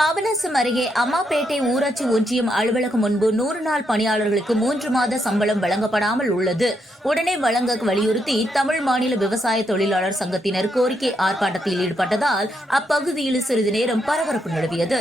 பாபநாசம் அருகே அம்மாப்பேட்டை ஊராட்சி ஒன்றியம் அலுவலகம் முன்பு நூறு நாள் பணியாளர்களுக்கு மூன்று மாத சம்பளம் வழங்கப்படாமல் உள்ளது. உடனே வழங்க வலியுறுத்தி தமிழ் மாநில விவசாய தொழிலாளர் சங்கத்தினர் கோரிக்கை ஆர்ப்பாட்டத்தில் ஈடுபட்டதால் அப்பகுதியில் சிறிது நேரம் பரபரப்பு நிலவியது.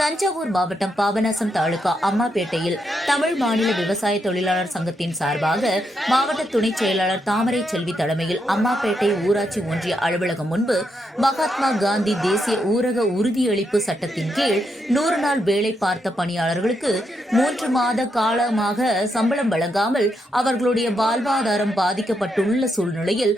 தஞ்சாவூர் மாவட்டம் பாபநாசம் தாலுகா அம்மாப்பேட்டையில் தமிழ் மாநில விவசாய தொழிலாளர் சங்கத்தின் சார்பாக மாவட்ட துணைச் செயலாளர் தாமரை செல்வி தலைமையில் அம்மாப்பேட்டை ஊராட்சி ஒன்றிய அலுவலகம் முன்பு மகாத்மா காந்தி தேசிய ஊரக உறுதியளிப்பு சட்டத்தின் கீழ் நூறு நாள் வேலை பார்த்த பணியாளர்களுக்கு மூன்று மாத காலமாக சம்பளம் வழங்காமல் அவர்களுடைய வாழ்வாதாரம் பாதிக்கப்பட்டுள்ள சூழ்நிலையில்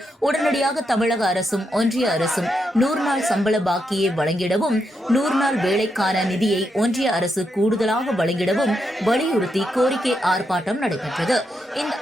உடனடியாக தமிழக அரசும் ஒன்றிய அரசும் நூறு நாள் சம்பள பாக்கியை வழங்கிடவும் நூறு நாள் வேலைக்கான நிதியை ஒன்றிய அரசு கூடுதலாக வழங்கிடவும் வலியுறுத்தி கோரிக்கை ஆர்ப்பாட்டம் நடைபெற்றது. இந்த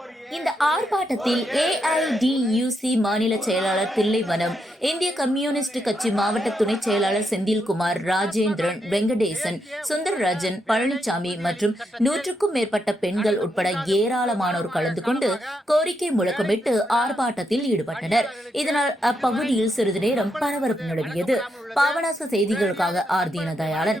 இந்த ஆர்ப்பாட்டத்தில் ஏஐடியூசி மாநில செயலாளர் தில்லைவனம் இந்திய கம்யூனிஸ்ட் கட்சி மாவட்ட துணைச் செயலாளர் செந்தில்குமார் ராஜேந்திரன் வெங்கடேசன் சுந்தரராஜன் பழனிசாமி மற்றும் நூற்றுக்கும் மேற்பட்ட பெண்கள் உட்பட ஏராளமானோர் கலந்து கொண்டு கோரிக்கை முழக்கமிட்டு ஆர்ப்பாட்டத்தில் ஈடுபட்டனர். இதனால் அப்பகுதியில் சிறிது நேரம் பரபரப்பு நிலவியது. பாபநாச செய்திகளுக்காக ஆர் தீனதயாளன்.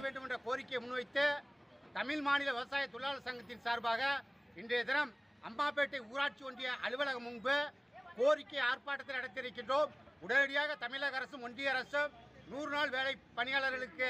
கோரிக்கையை முன்வைத்து தமிழ் மாநில விவசாய தொழிலாளர் சங்கத்தின் சார்பாக இன்றைய தினம் அம்மாப்பேட்டை ஊராட்சி ஒன்றிய அலுவலகம் முன்பு கோரிக்கை ஆர்ப்பாட்டத்தில் நடத்தியிருக்கின்றோம். உடனடியாக தமிழக அரசும் ஒன்றிய அரசும் நூறு நாள் வேலை பணியாளர்களுக்கு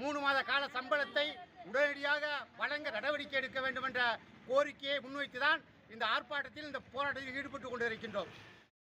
மூணு மாத கால சம்பளத்தை உடனடியாக வழங்க நடவடிக்கை எடுக்க வேண்டும் என்ற கோரிக்கையை முன்வைத்துதான் இந்த ஆர்ப்பாட்டத்தில் இந்த போராட்டத்தில் ஈடுபட்டு கொண்டிருக்கின்றோம்.